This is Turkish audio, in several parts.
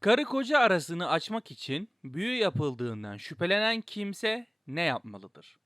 Karı koca arasını açmak için büyü yapıldığından şüphelenen kimse ne yapmalıdır?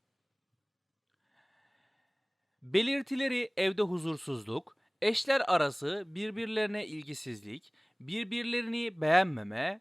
Belirtileri evde huzursuzluk, eşler arası birbirlerine ilgisizlik, birbirlerini beğenmeme,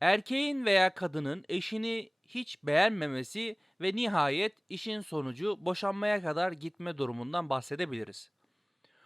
erkeğin veya kadının eşini hiç beğenmemesi ve nihayet işin sonucu boşanmaya kadar gitme durumundan bahsedebiliriz.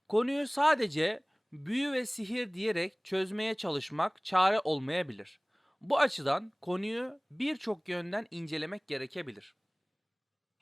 Konuyu sadece büyü ve sihir diyerek çözmeye çalışmak çare olmayabilir. Bu açıdan konuyu birçok yönden incelemek gerekebilir.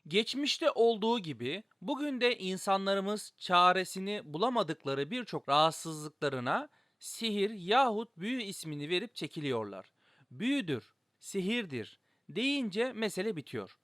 Geçmişte olduğu gibi bugün de insanlarımız çaresini bulamadıkları birçok rahatsızlıklarına sihir yahut büyü ismini verip çekiliyorlar. Büyüdür, sihirdir deyince mesele bitiyor.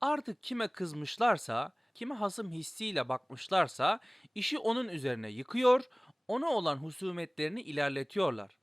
Artık kime kızmışlarsa, kime hasım hissiyle bakmışlarsa işi onun üzerine yıkıyor, ona olan husumetlerini ilerletiyorlar.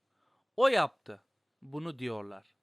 O yaptı, bunu diyorlar.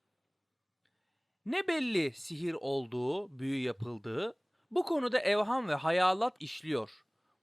Ne belli sihir olduğu, büyü yapıldığı, bu konuda evham ve hayalat işliyor.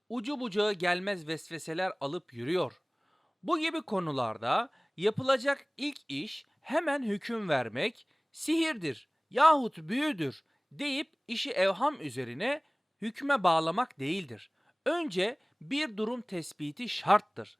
Ucu bucağı gelmez vesveseler alıp yürüyor. Bu gibi konularda yapılacak ilk iş hemen hüküm vermek, sihirdir yahut büyüdür deyip işi evham üzerine hükme bağlamak değildir. Önce bir durum tespiti şarttır.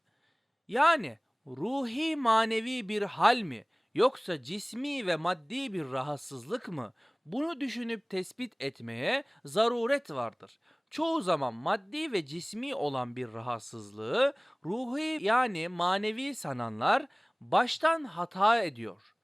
Yani ruhi manevi bir hal mi yoksa cismi ve maddi bir rahatsızlık mı? Bunu düşünüp tespit etmeye zaruret vardır. Çoğu zaman maddi ve cismi olan bir rahatsızlığı ruhi yani manevi sananlar baştan hata ediyor.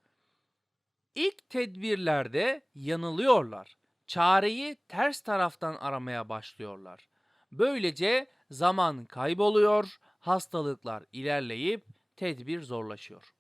İlk tedbirlerde yanılıyorlar. Çareyi ters taraftan aramaya başlıyorlar. Böylece zaman kayboluyor, hastalıklar ilerleyip tedbir zorlaşıyor.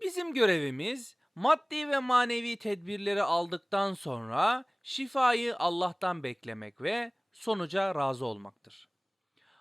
Bizim görevimiz maddi ve manevi tedbirleri aldıktan sonra şifayı Allah'tan beklemek ve sonuca razı olmaktır.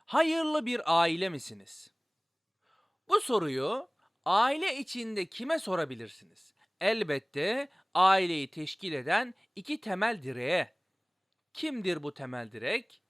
Hayırlı bir aile misiniz? Bu soruyu aile içinde kime sorabilirsiniz? Elbette aileyi teşkil eden iki temel direğe. Kimdir bu temel direk?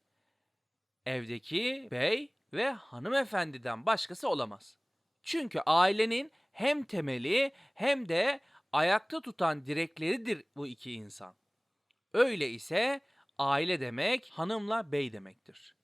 Evdeki bey ve hanımefendiden başkası olamaz. Çünkü ailenin hem temeli hem de ayakta tutan direkleridir bu iki insan. Öyle ise aile demek hanımla bey demektir.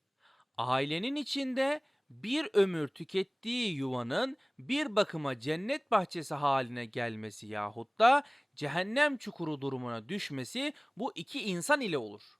Ailenin içinde bir ömür tükettiği yuvanın bir bakıma cennet bahçesi haline gelmesi yahut da cehennem çukuru durumuna düşmesi bu iki insan ile olur.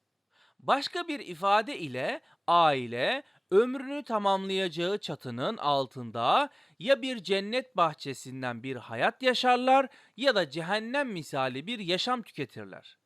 Başka bir ifade ile aile ömrünü tamamlayacağı çatının altında ya bir cennet bahçesinden bir hayat yaşarlar ya da cehennem misali bir yaşam tüketirler.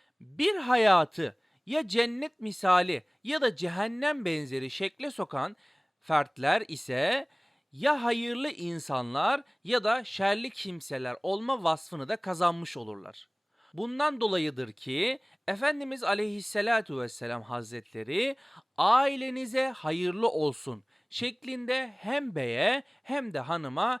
Bir hayatı ya cennet misali ya da cehennem benzeri şekle sokan fertler ise ya hayırlı insanlar ya da şerli kimseler olma vasfını da kazanmış olurlar. Bundan dolayıdır ki Efendimiz Aleyhisselatu vesselam Hazretleri ailenize hayırlı olsun şeklinde hem beye hem de hanıma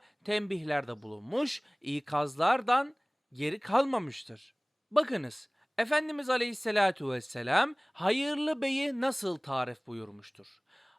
tembihlerde bulunmuş, ikazlardan geri kalmamıştır. Bakınız Efendimiz Aleyhisselatu vesselam hayırlı beyi nasıl tarif buyurmuştur?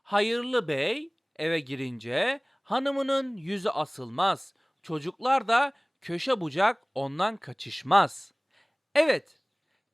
Hayırlı bey eve girince hanımının yüzü asılmaz, çocuklar da köşe bucak ondan kaçışmaz. Evet,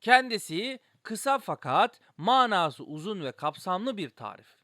kendisi kısa fakat manası uzun ve kapsamlı bir tarif.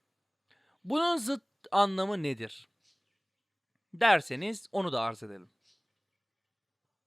Bunun zıt anlamı nedir? Derseniz onu da arz edelim.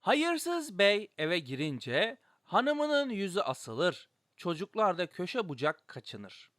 Hayırsız bey eve girince hanımının yüzü asılır, çocuklar da köşe bucak kaçınır.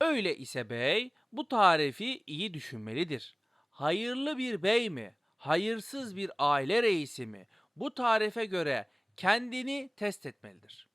Öyle ise bey bu tarifi iyi düşünmelidir. Hayırlı bir bey mi, hayırsız bir aile reisi mi bu tarife göre kendini test etmelidir.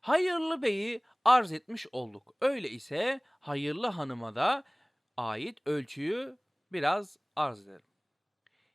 Hayırlı beyi arz etmiş olduk. Öyle ise hayırlı hanıma da ait ölçüyü biraz arz edelim.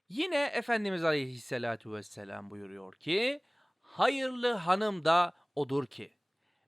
Yine Efendimiz Aleyhisselatü Vesselam buyuruyor ki, hayırlı hanım da odur ki,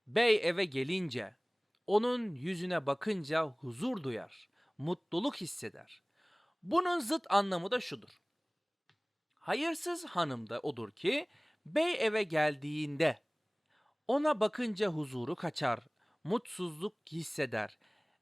bey eve gelince, onun yüzüne bakınca huzur duyar, mutluluk hisseder. Bunun zıt anlamı da şudur. Hayırsız hanım da odur ki, bey eve geldiğinde ona bakınca huzuru kaçar, mutsuzluk hisseder,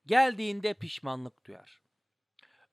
geldiğinde pişmanlık duyar.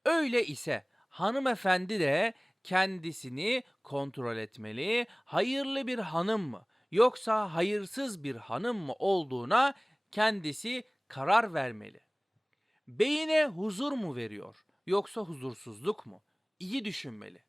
Öyle ise hanımefendi de kendisini kontrol etmeli. Hayırlı bir hanım mı yoksa hayırsız bir hanım mı olduğuna kendisi karar vermeli. Beyine huzur mu veriyor yoksa huzursuzluk mu? İyi düşünmeli.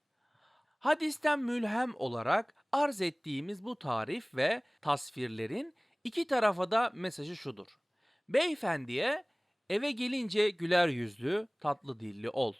Hadisten mülhem olarak arz ettiğimiz bu tarif ve tasvirlerin iki tarafa da mesajı şudur. Beyefendiye eve gelince güler yüzlü, tatlı dilli ol.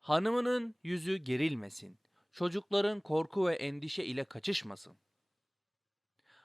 Hanımının yüzü gerilmesin. Çocukların korku ve endişe ile kaçışmasın.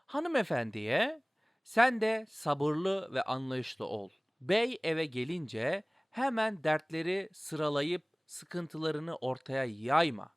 Hanımefendiye sen de sabırlı ve anlayışlı ol. Bey eve gelince hemen dertleri sıralayıp sıkıntılarını ortaya yayma.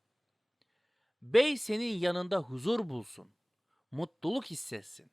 Bey senin yanında huzur bulsun, mutluluk hissetsin.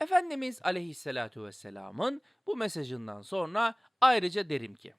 Efendimiz aleyhissalatu vesselamın bu mesajından sonra ayrıca derim ki,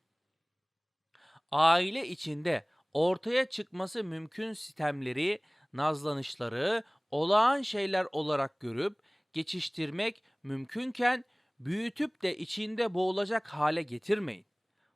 aile içinde ortaya çıkması mümkün sitemleri, nazlanışları olağan şeyler olarak görüp geçiştirmek mümkünken büyütüp de içinde boğulacak hale getirmeyin.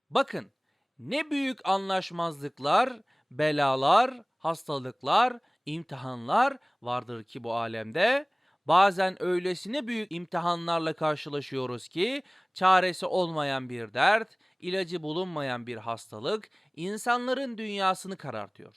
Bakın ne büyük anlaşmazlıklar, belalar, hastalıklar, imtihanlar vardır ki bu alemde. Bazen öylesine büyük imtihanlarla karşılaşıyoruz ki çaresi olmayan bir dert, ilacı bulunmayan bir hastalık insanların dünyasını karartıyor.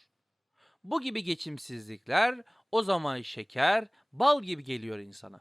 Bu gibi geçimsizlikler o zaman şeker, bal gibi geliyor insana.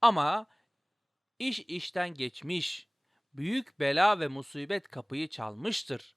Ama iş işten geçmiş, büyük bela ve musibet kapıyı çalmıştır.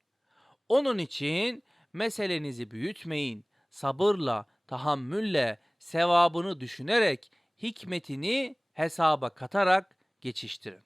Onun için meselenizi büyütmeyin, sabırla, tahammülle, sevabını düşünerek, hikmetini hesaba katarak geçiştirin.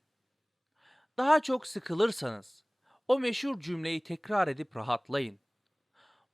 Daha çok sıkılırsanız o meşhur cümleyi tekrar edip rahatlayın.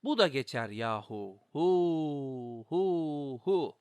Bu da geçer yahu. Hu hu hu.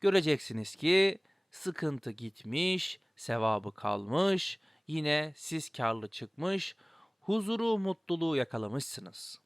Göreceksiniz ki sıkıntı gitmiş, sevabı kalmış, yine siz karlı çıkmış, huzuru, mutluluğu yakalamışsınız.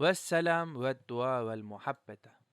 Vesselam ve dua vel muhabbete.